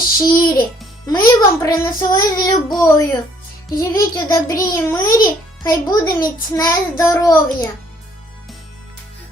щирі. Ми вам принесли з любов'ю. Живіть у добрі і мирі, хай буде міцне здоров'я.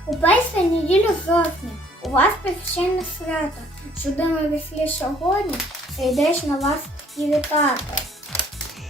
У першу неділю жовтня у вас священне свято. Сюди ми війшли сьогодні, прийдеш на вас і вітати.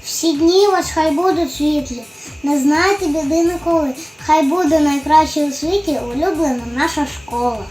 Всі дні ваші хай будуть світлі, не знайте біди ніколи. Хай буде найкраще у світі улюблена наша школа.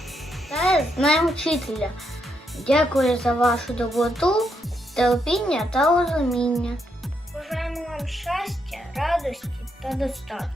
Та знаємо вчителя. Дякую за вашу доброту, терпіння та розуміння. Бажаємо вам щастя, радості та достатку.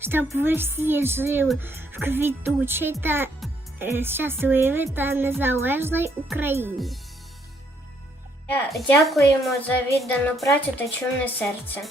Щоб ви всі жили в квітучій та е, щасливій та незалежній Україні. Дякуємо за віддану працю та чуйне серце.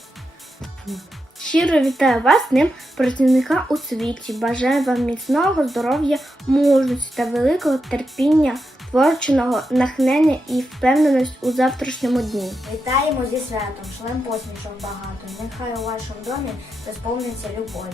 Щиро вітаю вас Днем працівника у світі. Бажаю вам міцного здоров'я, мужності та великого терпіння, творчого натхнення і впевненості у завтрашньому дні. Вітаємо зі святом, шлем посмішок багато. Нехай у вашому домі сповниться любові.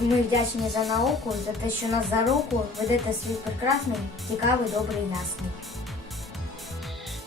Ми вдячні за науку, за те, що нас за руку ведете світ прекрасний, цікавий, добрий, ясний.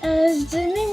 Е, З ним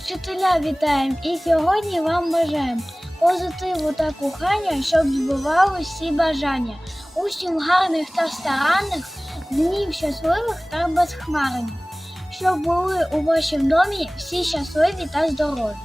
вчителя вітаємо і сьогодні вам бажаємо позитиву та кохання, щоб збували всі бажання. Усім гарних та старанних, днів щасливих та безхмарних, щоб були у вашому домі всі щасливі та здорові.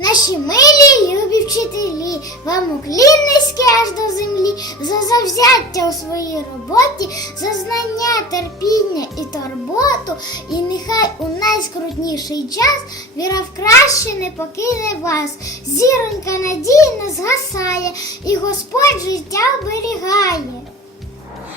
Наші милі любі вчителі, вам уклін низький аж до землі, за завзяття у своїй роботі, за знання, терпіння і турботу, і нехай у найскрутніший час віра в краще не покине вас. Зіронька надійно згасає, і Господь життя оберігає.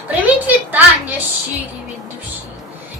Прийміть вітання щирі від душі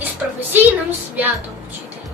із професійним святом вчителі.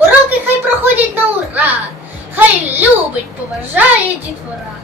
Уроки хай проходять на ура, хай любить, поважає дітвора.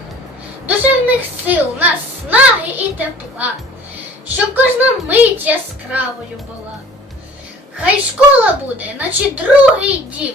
Душевних сил, наснаги і тепла, щоб кожна мить яскравою була. Хай школа буде, наче другий дім,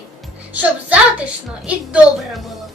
щоб затишно і добре було.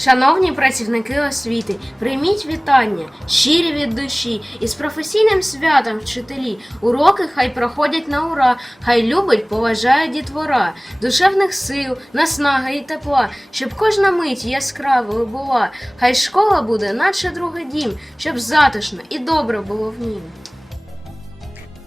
Шановні працівники освіти, прийміть вітання, щирі від душі і з професійним святом вчителі. Уроки хай проходять на ура, хай любить, поважає дітвора, душевних сил, наснаги і тепла, щоб кожна мить яскравою була. Хай школа буде, наче другий дім, щоб затишно і добре було в нім.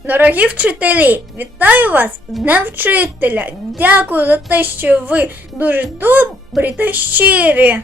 Дорогі вчителі, вітаю вас Днем Вчителя. Дякую за те, що ви дуже добрі та щирі.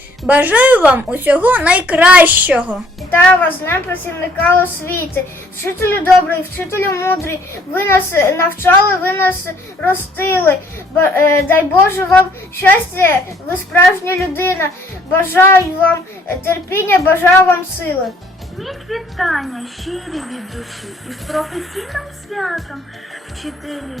Бажаю вам усього найкращого. Вітаю вас з Днем працівника освіти, вчителю добрий, вчителю мудрий. Ви нас навчали, ви нас ростили. Е, Дай Боже вам щастя, ви справжня людина. Бажаю вам терпіння, бажаю вам сили. Прийміть вітання щирі від душі із професійним святом вчителі.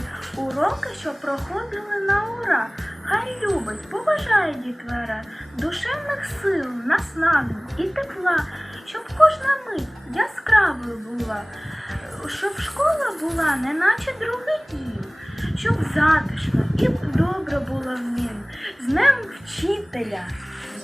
Уроки, що проходили на ура. Хай любить, поважає дітвора, душевних сил, наснаги і тепла, щоб кожна мить яскравою була, щоб школа була, неначе другий дім, щоб затишно і добре було в нім. З Днем вчителя!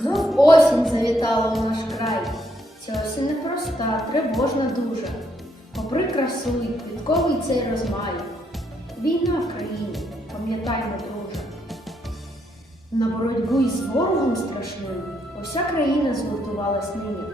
Знов осінь завітала у наш край. Ця осінь непроста, тривожна дуже. Попри красу і квітковий цей розмай. Війна в країні, пам'ятаймо. На боротьбу із ворогом страшним уся країна згуртувалась нині.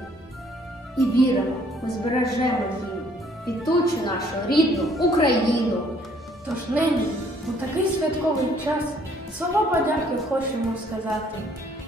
І віримо, ми збережемо їм квітучу нашу рідну Україну. Тож нині, у такий святковий час, слова подяки хочемо сказати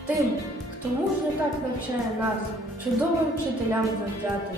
тим, хто мужньо так навчає нас, чудовим вчителям завзятим.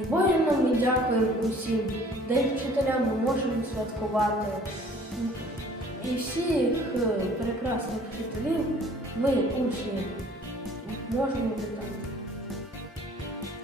І воїнам ми дякуємо усім, День вчителя ми можемо святкувати. І всіх е, прекрасних вчителів ми, учні, можемо вітати.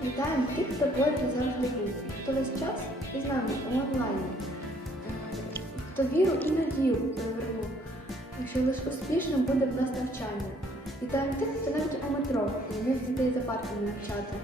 Вітаємо тих, хто поряд завжди був, хто весь час із нами онлайні, хто віру і надію повернув, що лише успішним буде в нас навчання. Вітаємо тих, хто навіть у метро зміг дітей за партами навчати.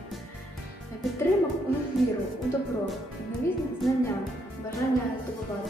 Підтримав у віру, у добро, нові знання, бажання здобувати.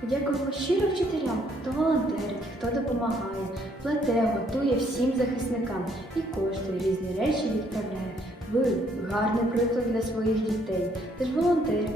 Подякуємо щиро вчителям, хто волонтерить, хто допомагає, плете, готує всім захисникам і коштує різні речі відправляє. Ви гарний приклад для своїх дітей, тож волонтерять.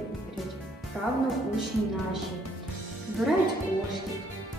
вправно учні наші. Збирають кошти,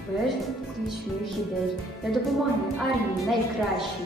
безліч ідей для допомоги армії найкращій.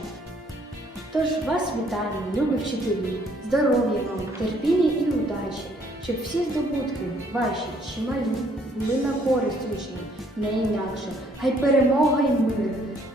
Тож вас вітаємо, любі вчителі, здоров'я вам, терпіння і удачі, щоб всі здобутки ваші чималі були на користь учням, не інакше. Хай перемога і мир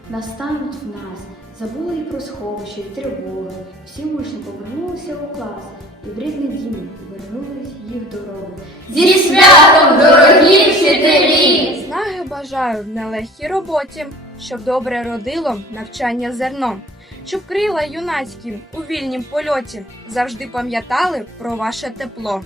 настануть в нас. Забули і про сховище, і тривоги. Всі учні повернулися у клас і в рідний дім вернулись їх дороги. Зі святом, дорогі вчителі! Снаги бажаю в нелегкій роботі, щоб добре родило навчання зерно, щоб крила юнацькі у вільнім польоті завжди пам'ятали про ваше тепло.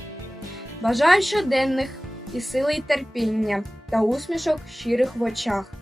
Бажаю щоденних і сили й терпіння та усмішок щирих в очах,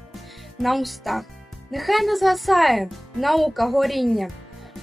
на устах. Нехай не згасає наука горіння,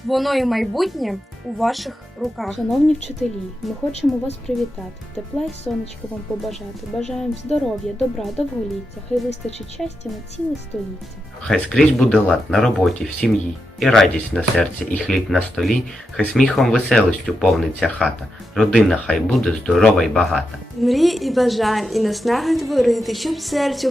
воно і майбутнє у ваших руках. Шановні вчителі, ми хочемо вас привітати, тепла й сонечка вам побажати. Бажаємо здоров'я, добра, довголіття, хай вистачить щастя на ціле століття. Хай скрізь буде лад на роботі, в сім'ї, і радість на серці, і хліб на столі, хай сміхом веселостю повниться хата, родина хай буде здорова й багата. Мрій і бажань, і наснаги творити, щоб серцю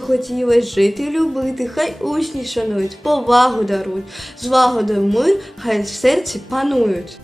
хотілось жити і любити, хай учні шанують, повагу дарують, злагодою мир, хай в серці панують.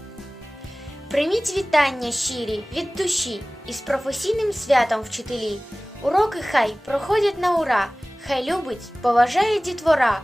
Прийміть вітання щирі від душі із професійним святом вчителі. Уроки хай проходять на ура, хай любить, поважає дітвора,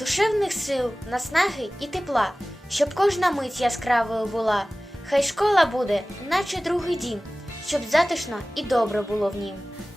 душевних сил, наснаги і тепла, щоб кожна мить яскравою була. Хай школа буде, наче другий дім, щоб затишно і добре було в нім.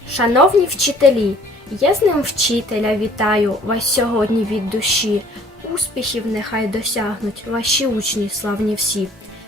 Шановні вчителі, я з ним вчителя вітаю вас сьогодні від душі. Успіхів нехай досягнуть ваші учні славні всі.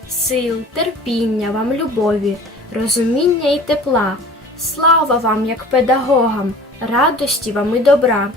Сил, терпіння вам, любові, розуміння і тепла. Слава вам, як педагогам, радості вам і добра.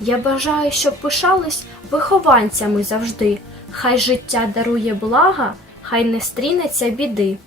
Я бажаю, щоб пишались вихованцями завжди. Хай життя дарує блага, хай не стрінеться біди.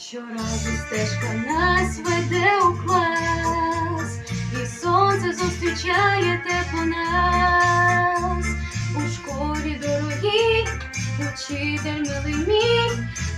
Щоразу стежка нас веде у клас, і сонце зустрічає тепло нас. У школі дорогі, учитель милий мій,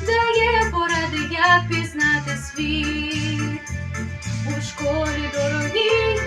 дає як пізнати світ. У школі дорогі,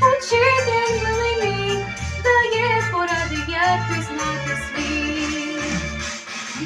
учитель милий дає поради, як пізнати світ.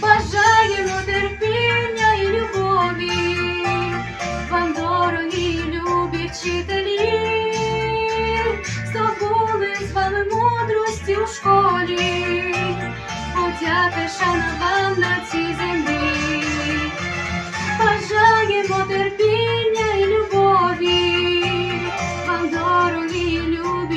Бажаємо терпіння і любові, вам дорогі любі вчителі, здобули з вами мудрості у школі, подяка шана вам на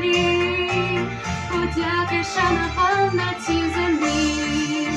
школі, подяки шана на цій землі.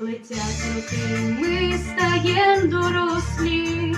Летять роки, ми стаєм дорослі,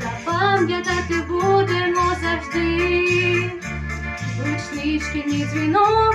та пам'ятати будемо завжди. ручнички, мій дзвінок,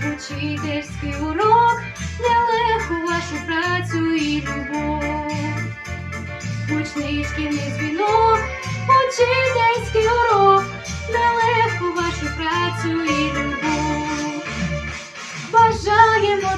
учительський урок, для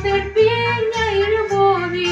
терпіння і любові,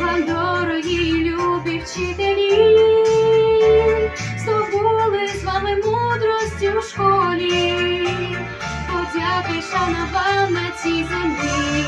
вам дорогі любі вчителі, здобули з вами мудрості у школі, подяки шана вам на цій землі.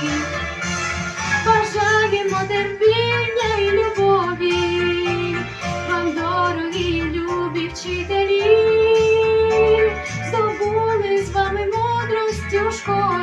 Бажаємо терпіння і любові, вам дорогі любі вчителі, здобули з вами мудрості у школі,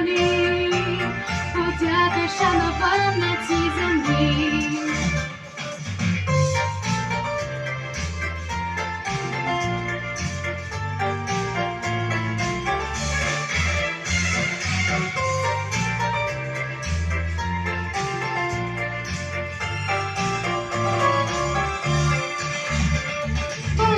подяка шана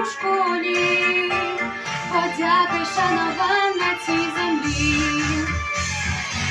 у школі, подяки шана вам на цій землі.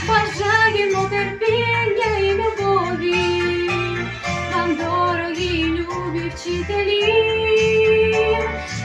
бажаємо терпіння і любові, вам дорогі любі вчителі,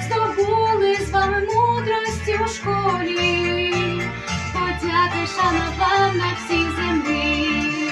здобули з вами мудрості у школі, шана вам на всій землі,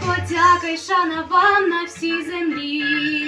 подяка й шана на всій землі.